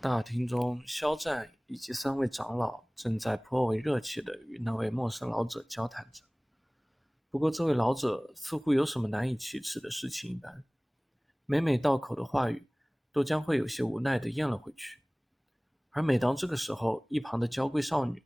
大厅中，肖战以及三位长老正在颇为热切地与那位陌生老者交谈着。不过，这位老者似乎有什么难以启齿的事情一般，每每到口的话语，都将会有些无奈地咽了回去。而每当这个时候，一旁的娇贵少女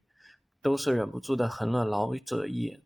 都是忍不住地横了老者一眼。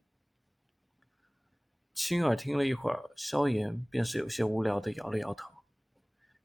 亲耳听了一会儿，萧炎便是有些无聊地摇了摇头：“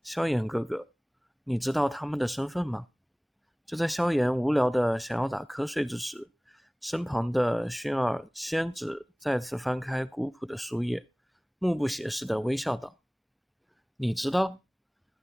萧炎哥哥。”你知道他们的身份吗？就在萧炎无聊的想要打瞌睡之时，身旁的薰儿仙子再次翻开古朴的书页，目不斜视的微笑道：“你知道？”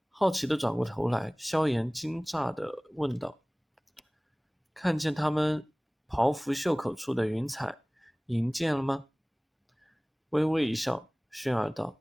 好奇的转过头来，萧炎惊诧的问道：“看见他们袍服袖口处的云彩银剑了吗？”微微一笑，薰儿道：“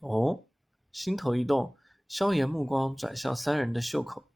哦。”心头一动。萧炎目光转向三人的袖口，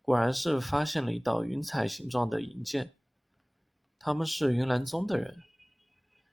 果然是发现了一道云彩形状的银剑。他们是云岚宗的人。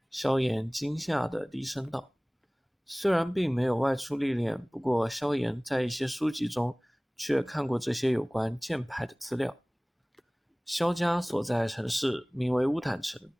萧炎惊吓的低声道：“虽然并没有外出历练，不过萧炎在一些书籍中却看过这些有关剑派的资料。萧家所在城市名为乌坦城，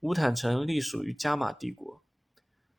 乌坦城隶属于加玛帝国。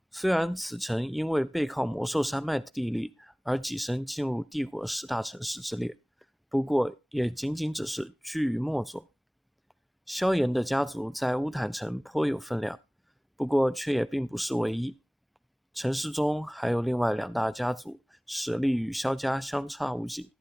虽然此城因为背靠魔兽山脉的地利。”而跻身进入帝国十大城市之列，不过也仅仅只是居于末座。萧炎的家族在乌坦城颇有分量，不过却也并不是唯一。城市中还有另外两大家族，实力与萧家相差无几。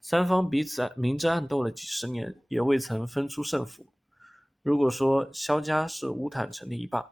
三方彼此明争暗斗了几十年，也未曾分出胜负。如果说萧家是乌坦城的一霸，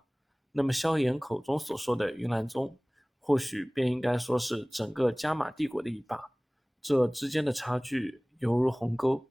那么萧炎口中所说的云岚宗。或许便应该说是整个加玛帝国的一霸，这之间的差距犹如鸿沟，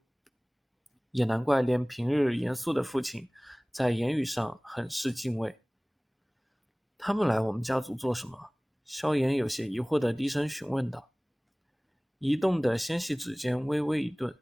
也难怪连平日严肃的父亲，在言语上很是敬畏。他们来我们家族做什么？萧炎有些疑惑的低声询问道。移动的纤细指尖微微一顿，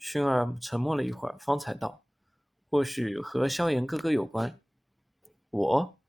薰儿沉默了一会儿，方才道：“或许和萧炎哥哥有关。”我。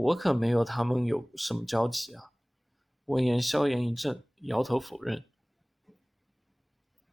我可没有他们有什么交集啊！闻言，萧炎一怔，摇头否认。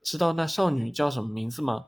知道那少女叫什么名字吗？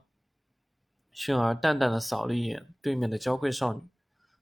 轩儿淡淡的扫了一眼对面的娇贵少女，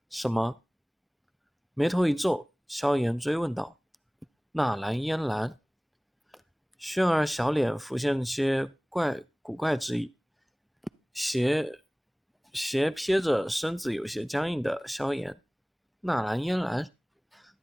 什么？眉头一皱，萧炎追问道：“纳兰嫣然。”轩儿小脸浮现些怪古怪之意，斜斜瞥着身子有些僵硬的萧炎。纳兰嫣然，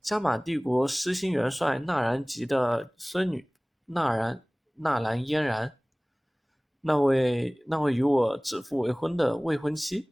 加玛帝国失心元帅纳兰吉的孙女，纳兰纳兰嫣然，那位那位与我指腹为婚的未婚妻。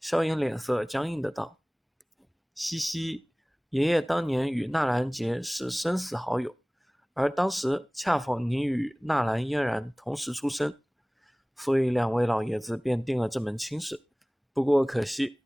萧炎脸色僵硬的道：“嘻嘻，爷爷当年与纳兰杰是生死好友，而当时恰逢你与纳兰嫣然同时出生，所以两位老爷子便定了这门亲事。不过可惜。”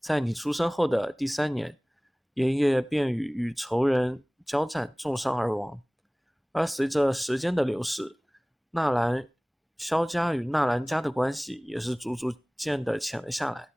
在你出生后的第三年，爷爷便与与仇人交战，重伤而亡。而随着时间的流逝，纳兰萧家与纳兰家的关系也是逐逐渐的浅了下来。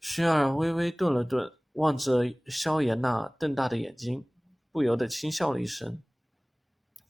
薰儿微微顿了顿，望着萧炎那瞪大的眼睛，不由得轻笑了一声，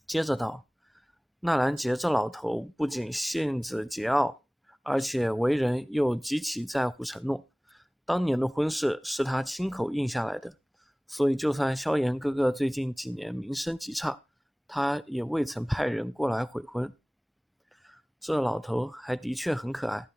接着道：“纳兰杰这老头不仅性子桀骜。”而且为人又极其在乎承诺，当年的婚事是他亲口应下来的，所以就算萧炎哥哥最近几年名声极差，他也未曾派人过来悔婚。这老头还的确很可爱。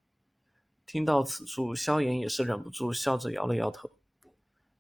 听到此处，萧炎也是忍不住笑着摇了摇头。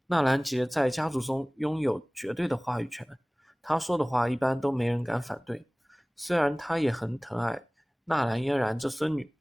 纳兰杰在家族中拥有绝对的话语权，他说的话一般都没人敢反对。虽然他也很疼爱纳兰嫣然这孙女。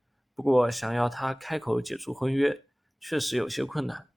不过，想要他开口解除婚约，确实有些困难。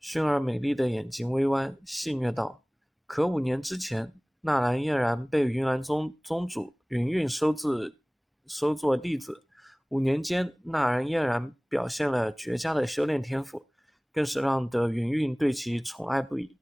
薰儿美丽的眼睛微弯，戏谑道：“可五年之前，纳兰嫣然被云岚宗宗主云韵收自收作弟子。五年间，纳兰嫣然表现了绝佳的修炼天赋，更是让得云韵对其宠爱不已。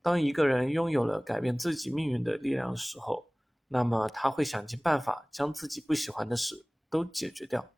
当一个人拥有了改变自己命运的力量的时候，那么他会想尽办法将自己不喜欢的事。”都解决掉。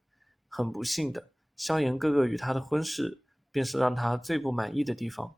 很不幸的，萧炎哥哥与他的婚事，便是让他最不满意的地方。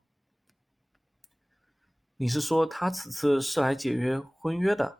你是说他此次是来解约婚约的？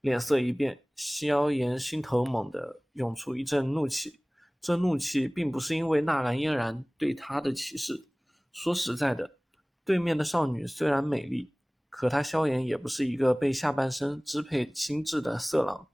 脸色一变，萧炎心头猛地涌出一阵怒气。这怒气并不是因为纳兰嫣然对他的歧视。说实在的，对面的少女虽然美丽，可他萧炎也不是一个被下半身支配心智的色狼。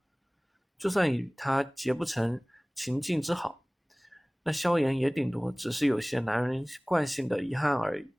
就算与他结不成情境之好，那萧炎也顶多只是有些男人惯性的遗憾而已。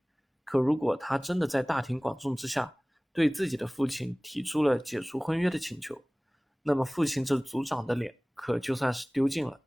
可如果他真的在大庭广众之下对自己的父亲提出了解除婚约的请求，那么父亲这族长的脸可就算是丢尽了。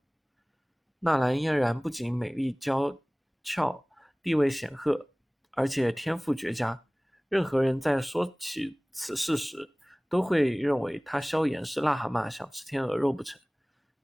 纳兰嫣然不仅美丽娇俏、地位显赫，而且天赋绝佳。任何人在说起此事时，都会认为他萧炎是癞蛤蟆想吃天鹅肉不成，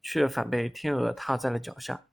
却反被天鹅踏在了脚下。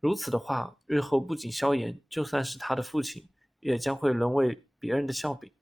如此的话，日后不仅萧炎，就算是他的父亲，也将会沦为别人的笑柄。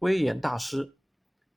威严大师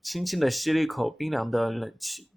轻轻地吸了一口冰凉的冷气，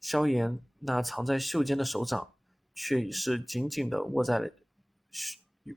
萧炎那藏在袖间的手掌。却已是紧紧地握在了，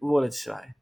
握了起来。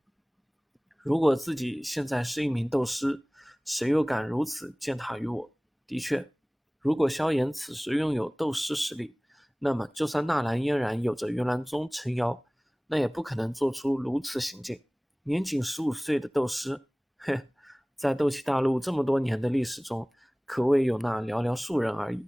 如果自己现在是一名斗师，谁又敢如此践踏于我？的确，如果萧炎此时拥有斗师实力，那么就算纳兰嫣然有着云岚宗撑腰，那也不可能做出如此行径。年仅十五岁的斗师，嘿，在斗气大陆这么多年的历史中，可谓有那寥寥数人而已。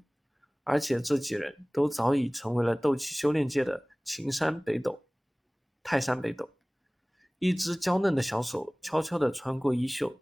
而且这几人都早已成为了斗气修炼界的秦山北斗、泰山北斗。一只娇嫩的小手悄悄地穿过衣袖，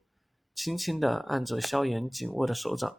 轻轻地按着萧炎紧握的手掌。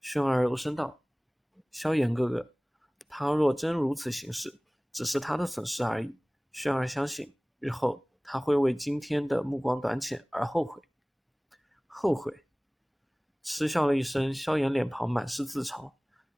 轩儿柔声道：“萧炎哥哥，他若真如此行事，只是他的损失而已。轩儿相信，日后他会为今天的目光短浅而后悔。”后悔？嗤笑了一声，萧炎脸庞满是自嘲。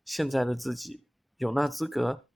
现在的自己有那资格？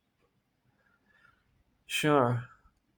轩儿，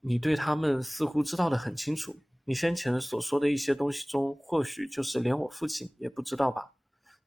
你对他们似乎知道的很清楚。你先前所说的一些东西中，或许就是连我父亲也不知道吧？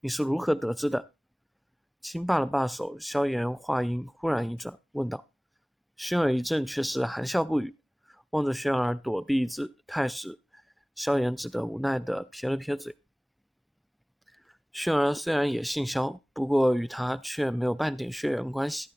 你是如何得知的？轻罢了罢手，萧炎话音忽然一转，问道。轩儿一怔，却是含笑不语，望着轩儿躲避之态时，萧炎只得无奈地撇了撇嘴。轩儿虽然也姓萧，不过与他却没有半点血缘关系，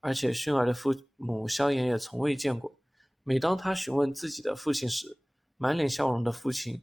而且轩儿的父母萧炎也从未见过。每当他询问自己的父亲时，满脸笑容的父亲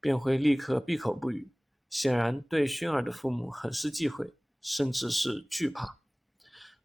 便会立刻闭口不语，显然对轩儿的父母很是忌讳，甚至是惧怕。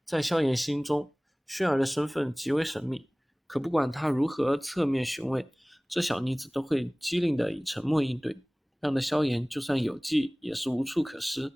在萧炎心中，轩儿的身份极为神秘，可不管他如何侧面询问，这小妮子都会机灵的以沉默应对。让得萧炎就算有计也是无处可施。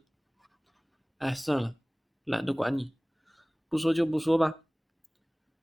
哎，算了，懒得管你，不说就不说吧。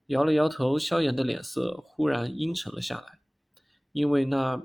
摇了摇头，萧炎的脸色忽然阴沉了下来，因为那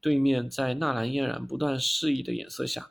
对面在纳兰嫣然不断示意的眼色下，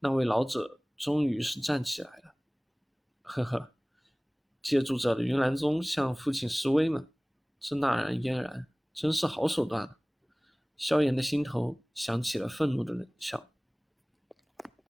那位老者终于是站起来了。呵呵，借助着云岚宗向父亲示威吗？这纳兰嫣然真是好手段啊！萧炎的心头响起了愤怒的冷笑。